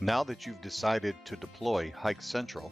Now that you've decided to deploy HikCentral,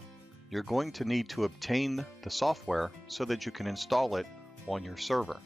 you're going to need to obtain the software so that you can install it on your server.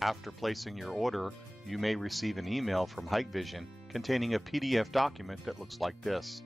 After placing your order, you may receive an email from Hikvision containing a PDF document that looks like this.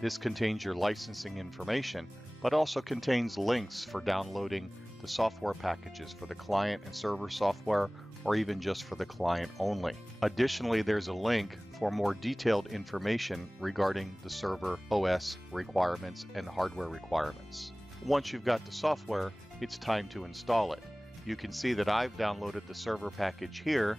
This contains your licensing information, but also contains links for downloading the software packages for the client and server software or even just for the client only. Additionally, there's a link for more detailed information regarding the server OS requirements and hardware requirements. Once you've got the software, it's time to install it. You can see that I've downloaded the server package here,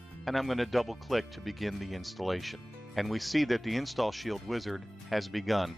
and I'm going to double click to begin the installation. And we see that the InstallShield wizard has begun.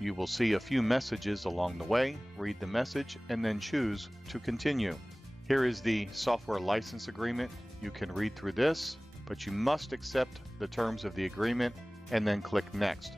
You will see a few messages along the way, read the message, and then choose to continue. Here is the software license agreement. You can read through this, but you must accept the terms of the agreement and then click Next.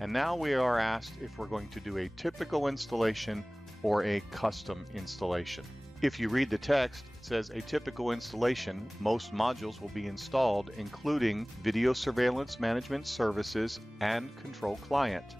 And now we are asked if we're going to do a typical installation or a custom installation. If you read the text, it says a typical installation, most modules will be installed, including video surveillance management services and control client.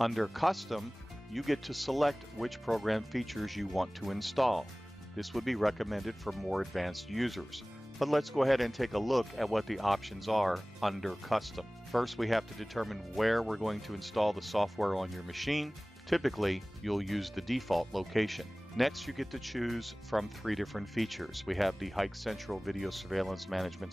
Under Custom, you get to select which program features you want to install. This would be recommended for more advanced users. But let's go ahead and take a look at what the options are under Custom. First, we have to determine where we're going to install the software on your machine. Typically, you'll use the default location. Next, you get to choose from three different features. We have the HikCentral Video Surveillance Management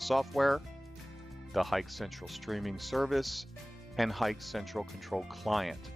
Software, the HikCentral Streaming Service, and HikCentral Control Client.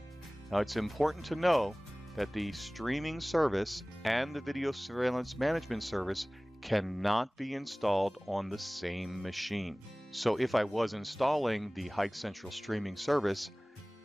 Now it's important to know that the streaming service and the video surveillance management service cannot be installed on the same machine. So if I was installing the HikCentral streaming service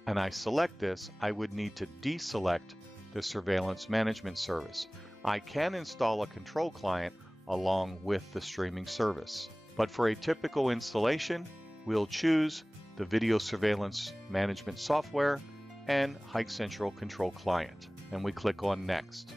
and I select this, I would need to deselect the surveillance management service. I can install a control client along with the streaming service. But for a typical installation, we'll choose the video surveillance management software and HikCentral Control Client. And we click on Next.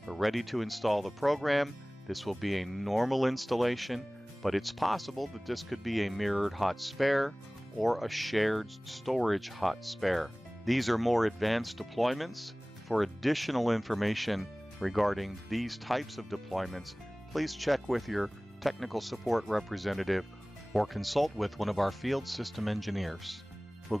We're ready to install the program. This will be a normal installation, but it's possible that this could be a mirrored hot spare or a shared storage hot spare. These are more advanced deployments. For additional information regarding these types of deployments, please check with your technical support representative or consult with one of our field system engineers. We'll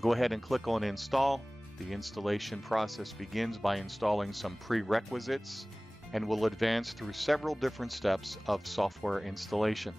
go ahead and click on install the installation process begins by installing some prerequisites and will advance through several different steps of software installation.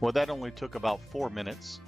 Well, that only took about four minutes.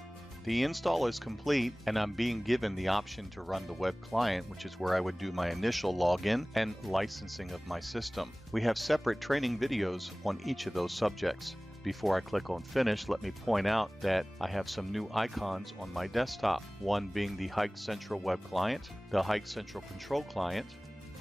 The install is complete and I'm being given the option to run the web client, which is where I would do my initial login and licensing of my system. We have separate training videos on each of those subjects. Before I click on finish, let me point out that I have some new icons on my desktop. One being the HikCentral web client, the HikCentral control client,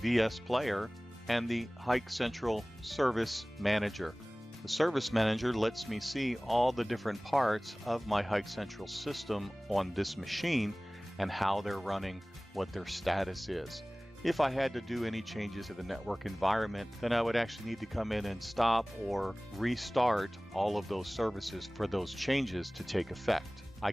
VS Player, and the HikCentral Service Manager. The Service Manager lets me see all the different parts of my HikCentral system on this machine and how they're running, what their status is. If I had to do any changes to the network environment, then I would actually need to come in and stop or restart all of those services for those changes to take effect. I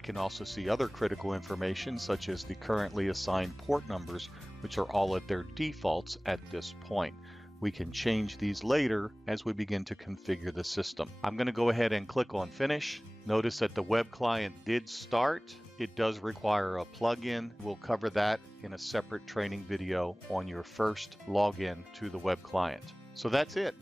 can also see other critical information such as the currently assigned port numbers, which are all at their defaults at this point. We can change these later as we begin to configure the system. I'm going to go ahead and click on finish. Notice that the web client did start it does require a plugin. We'll cover that in a separate training video on your first login to the web client. So that's it,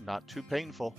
not too painful.